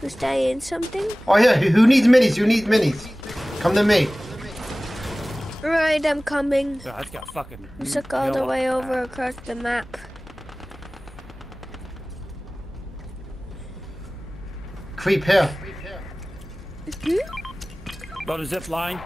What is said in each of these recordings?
To stay in something? Oh yeah, who needs minis? Who needs minis? Come to me. Right, I'm coming. Yeah, I just got fucking. I'm stuck all the way uh, over across the map. Creep here. Hmm? About a zip line.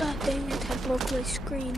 Oh dang it, I broke my screen.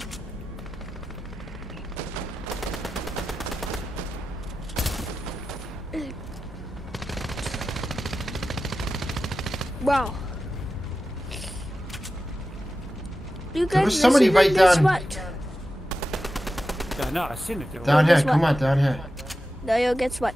Wow. You guys was somebody right Guess down- what? Yeah, no, I seen it. Down here, come what? on, down here. No, yo, guess what?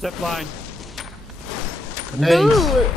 Zip line. Grenades. Ooh.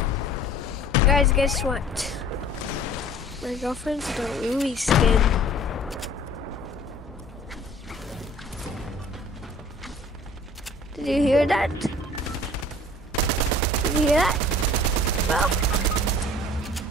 Guys, guess what? My girlfriend's got a Louis skin. Did you hear that? Did you hear that? Well,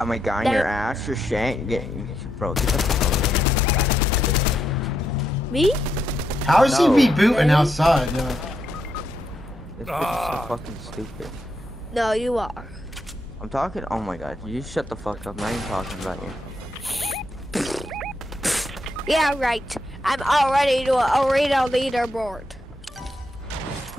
I'm a guy in your ass or shank. Get, bro, get the me? How is he No. rebooting outside? yo? This bitch is Ah. so fucking stupid. No, you are. I'm talking. Oh my god, you shut the fuck up. I'm not even talking about you. Yeah, right. I'm already to a arena leaderboard.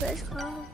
Let's go.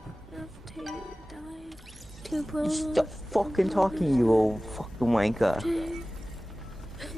Stop fucking talking, you old fucking wanker.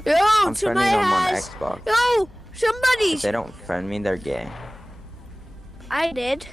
Yo, I'm friending somebody them on. Xbox. Yo, If they don't friend me, they're gay. I did.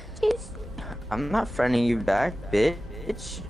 I'm not friending you back, bitch.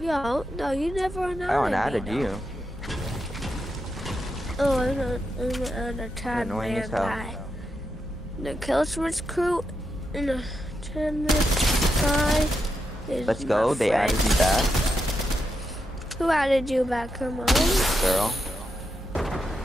Yo, no, you never unadded I unadded you. Oh, I'm not, I'm on a tad annoying as hell. The Killswitch crew in a 10 minute guy. Is Let's go. They friend. added you back, Who added you back, her mom? girl.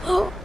Oh!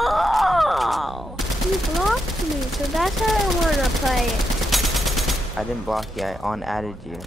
Oh! You blocked me, so that's how I wanna play it. I didn't block you. I unadded you.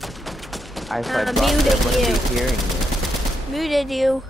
I if I Uh, blocked you, I muted wouldn't be hearing you. Muted you.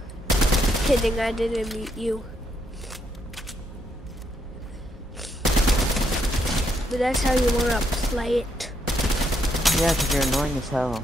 Kidding, I didn't mute you. But that's how you wanna play it. Yeah, because you're annoying as hell.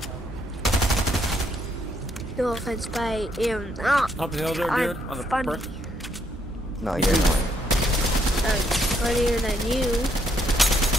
No offense, but I am not. Up the hill there, I'm dude. On the funny. brick. No, you're annoying. I'm funnier than you.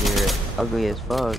You're ugly as fuck.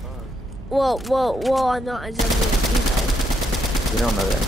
Whoa, whoa, whoa, I'm not as ugly as you though. You don't know that.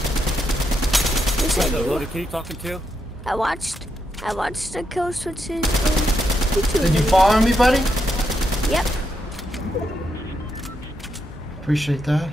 Yes, I Wait, the kid you talking to? I watched, I watched the kill switches on um, YouTube. Did you follow me, buddy? Yep. Appreciate that.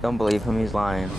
Don't believe him. He's lying.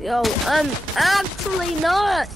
Yo, I'm actually not.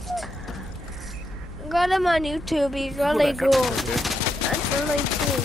Got him on YouTube. He's really Cool, cool. That's really cool.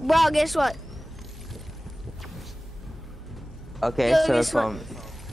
Well, guess what? Okay, Yo, so guess if um,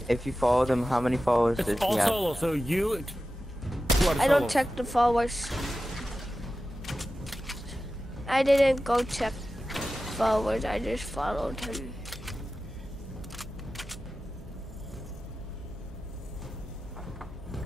if you follow them, how many followers does It's he all have? solo, so you. Two out of I don't check the followers. I didn't go check followers. I just followed him.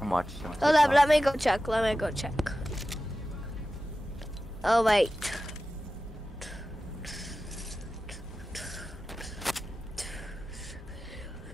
I'm watching. Hold up, let me go check. Let me go check. Oh wait.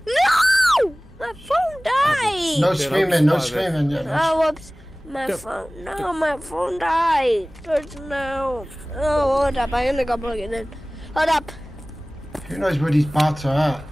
No! My phone died. No screaming, no screaming. Yeah, no Oh, whoops. My Dude, phone. No, my phone died. Just now. Oh, hold up. I'm gonna go plug it in. Hold up. Who knows where these bots are at?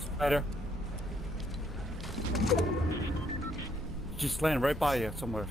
Spider. Just laying right by you somewhere.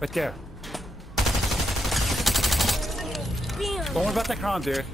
Right there. Damn. Don't worry about that crown, dude.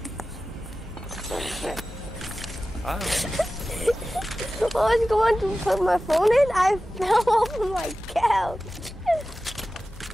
I don't know. I was going to put my phone in. I fell off of my couch.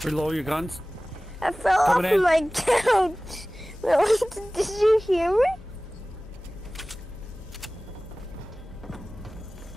Reload your guns. I fell off Coming of in. my couch. Did you hear me?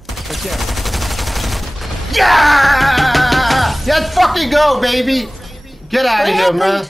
Right there. Yeah! Let's fucking go, baby! Get out of What here, man.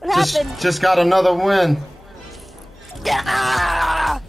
What Just, happened? just got another win. Ah!